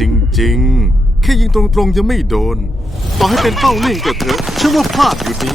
จริง ๆ แค่ยิงตรงๆยังไม่โดน ต่อให้เป็นเป้าเลี่ยงก็เถอะเชื่อว่าพลาดอยู่ดี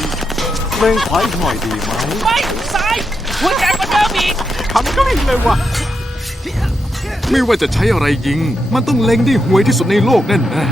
เล็งขวาอีกหน่อยดีไหมไม่ซ้ายหัวใจกว่าเดิมอีกทำได้เลยว่ะไม่ว่าจะใช้อะไรยิง มันต้องเล็งได้ห่วยที่สุดในโลกแน่แน่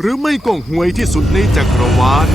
หรือไม่ก็ห่วยที่สุดในจักรวาล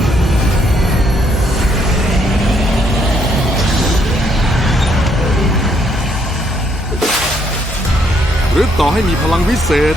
หรือต่อให้มีพลังวิเศษ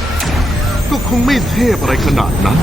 ก็คงไม่เทพอะไรขนาดนั้น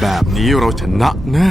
แบบนี้เราชนะแน่